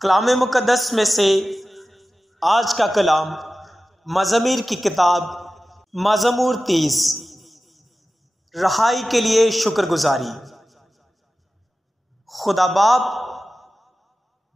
कलाम मुक़दस में से आज का कलाम मज़मीर की किताब मज़मूर तीस, रहाई के लिए शुक्रगुजारी। खुदा बाप,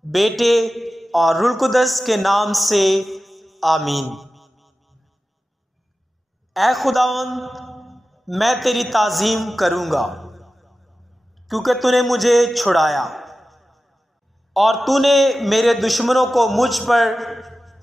बेटे और रुलकुदस के नाम से आमीन। ए खुदावन मैं तेरी ताज़ीम करूँगा, क्योंकि तूने मुझे छुड़ाया। और तूने मेरे दुश्मनों को मुझ पर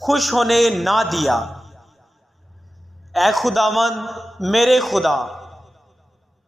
खुश होने ना दिया। ए खुदावन, मेरे खुदा,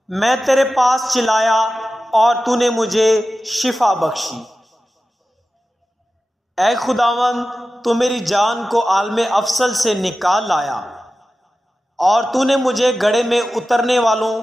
मैं तेरे पास चिल्लाया और तूने मुझे शिफा बख्शी। ए खुदावन, तू मेरी जान को आलम अफसल से निकाल लाया और तूने मुझे गड़े में उतरने वालों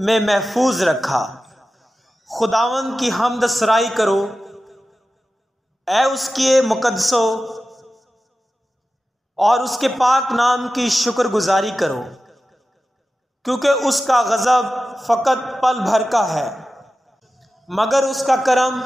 में महफूज रखा। खुदावन की हमद सराई करो ए उसके मुकदसों और उसके पाक नाम की शुक्रगुजारी करो, क्योंकि उसका गज़ब फ़कत पल भर का है, मगर उसका करम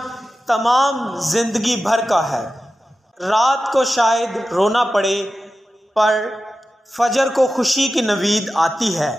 तमाम ज़िंदगी भर का है। रात को शायद रोना पड़े, पर फजर को खुशी की नवीद आती है।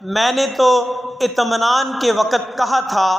मैंने तो इतमान के वक़्त कहा था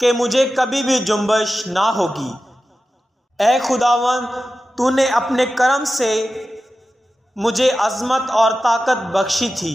कि मुझे कभी भी जुम्बश ना होगी। ए खुदावन, तूने अपने करम से मुझे अजमत और ताकत बख्शी थी।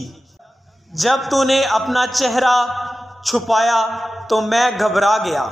जब तूने अपना चेहरा छुपाया तो मैं घबरा गया।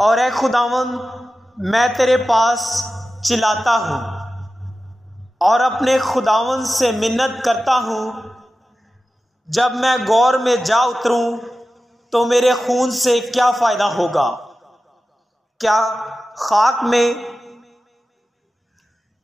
और ए खुदावन, मैं तेरे पास चिल्लाता हूँ और अपने खुदावन से मिन्नत करता हूँ। जब मैं गौर में जा उतरूँ तो मेरे खून से क्या फ़ायदा होगा? क्या खाक में,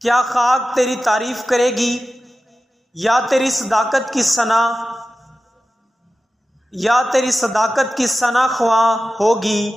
क्या खाक तेरी तारीफ़ करेगी? या तेरी सदाकत की सना, या तेरी सदाकत की सना ख्वा होगी?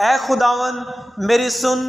ए खुदावन, मेरी सुन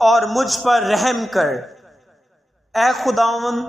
और मुझ पर रहम कर। ए खुदावन,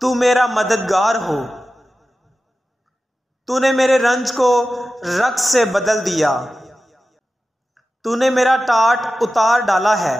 तू मेरा मददगार हो। तूने मेरे रंज को रक्स से बदल दिया। तूने मेरा टाट उतार डाला है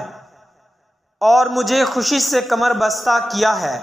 और मुझे खुशी से कमर बस्ता किया है,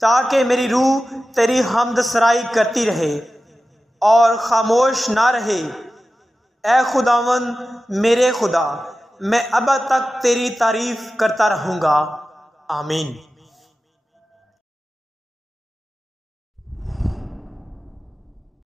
ताकि मेरी रूह तेरी हमद सराई करती रहे और खामोश ना रहे। ए खुदावन, मेरे खुदा, मैं अब तक तेरी तारीफ़ करता रहूँगा। आमीन।